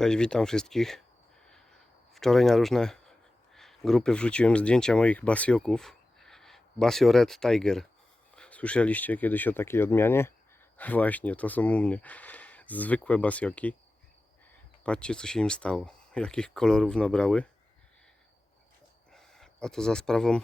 Cześć, witam wszystkich. Wczoraj na różne grupy wrzuciłem zdjęcia moich basioków. Basio Red Tiger. Słyszeliście kiedyś o takiej odmianie? Właśnie, to są u mnie. Zwykłe basioki. Patrzcie, co się im stało. Jakich kolorów nabrały. A to za sprawą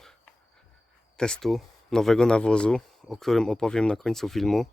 testu nowego nawozu, o którym opowiem na końcu filmu.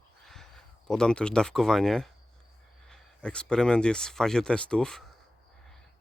Podam też dawkowanie. Eksperyment jest w fazie testów.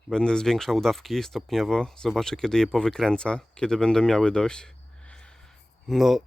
Będę zwiększał dawki stopniowo. Zobaczę, kiedy je powykręca, kiedy będą miały dość. No,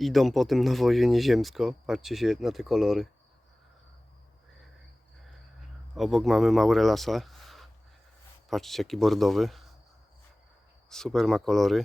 idą po tym nawozie nieziemsko. Patrzcie się na te kolory. Obok mamy Maurelasa. Patrzcie, jaki bordowy. Super ma kolory.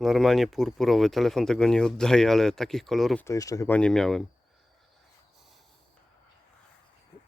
Normalnie purpurowy. Telefon tego nie oddaje, ale takich kolorów to jeszcze chyba nie miałem.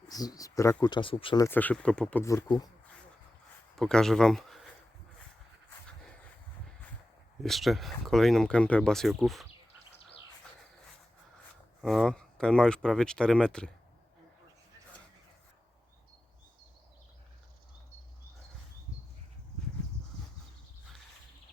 Z, braku czasu przelecę szybko po podwórku. Pokażę Wam jeszcze kolejną kępę basioków. O, ten ma już prawie 4 metry.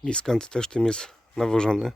Miskant też tym jest nawożony.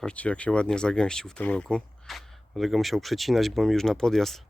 Patrzcie jak się ładnie zagęścił w tym roku. Dlatego musiał przecinać, bo mi już na podjazd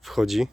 wchodzi.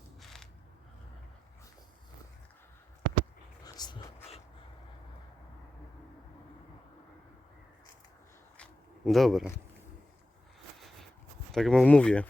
Dobra. Tak jak mówię,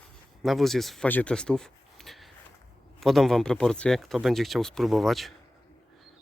nawóz jest w fazie testów. Podam Wam proporcje. Kto będzie chciał spróbować,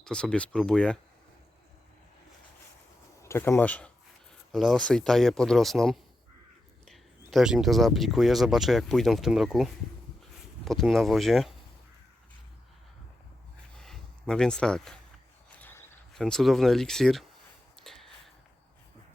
to sobie spróbuje. Czekam aż Leosy i Taje podrosną. Też im to zaaplikuję. Zobaczę jak pójdą w tym roku po tym nawozie. No więc tak. Ten cudowny eliksir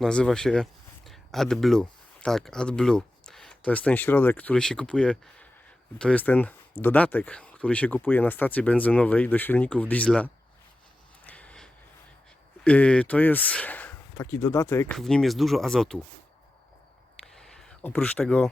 nazywa się AdBlue. Tak, AdBlue. To jest ten środek, który się kupuje. To jest ten dodatek, który się kupuje na stacji benzynowej do silników diesla. Yy, to jest taki dodatek, w nim jest dużo azotu. Oprócz tego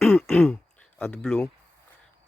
AdBlue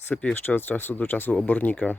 sypię jeszcze od czasu do czasu obornika.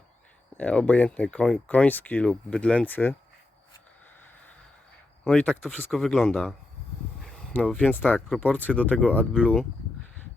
Nie, obojętny, koń, koński lub bydlęcy. No i tak to wszystko wygląda. No więc tak, proporcje do tego AdBlue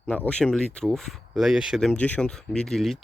na 8 litrów leję 70 ml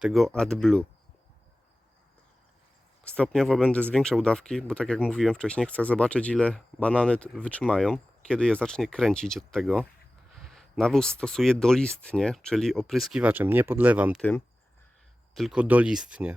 tego AdBlue. Stopniowo będę zwiększał dawki, bo tak jak mówiłem wcześniej, chcę zobaczyć ile banany wytrzymają, kiedy je zacznie kręcić od tego. Nawóz stosuję dolistnie, czyli opryskiwaczem. Nie podlewam tym, tylko dolistnie.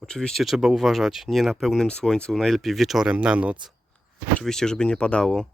Oczywiście trzeba uważać nie na pełnym słońcu, najlepiej wieczorem, na noc. Oczywiście, żeby nie padało,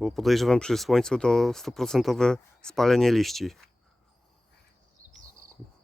bo podejrzewam przy słońcu to 100% spalenie liści.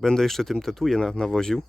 Będę jeszcze tym tetuje na, nawoził.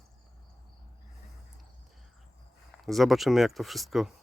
Zobaczymy jak to wszystko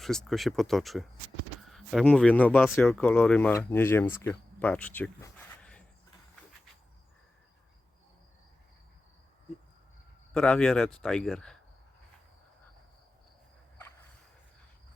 wszystko się potoczy. Jak mówię, no Basio kolory ma nieziemskie. Patrzcie. Prawie Red Tiger.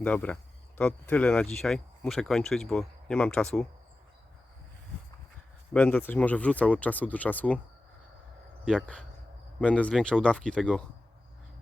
Dobra, to tyle na dzisiaj. Muszę kończyć, bo nie mam czasu. Będę coś może wrzucał od czasu do czasu. Jak będę zwiększał dawki tego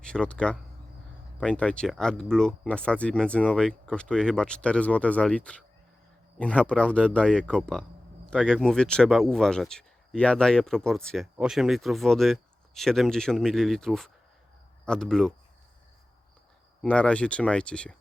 środka. Pamiętajcie, AdBlue na stacji benzynowej kosztuje chyba 4 zł za litr i naprawdę daje kopa. Tak jak mówię, trzeba uważać. Ja daję proporcje 8 litrów wody, 70 ml AdBlue. Na razie trzymajcie się.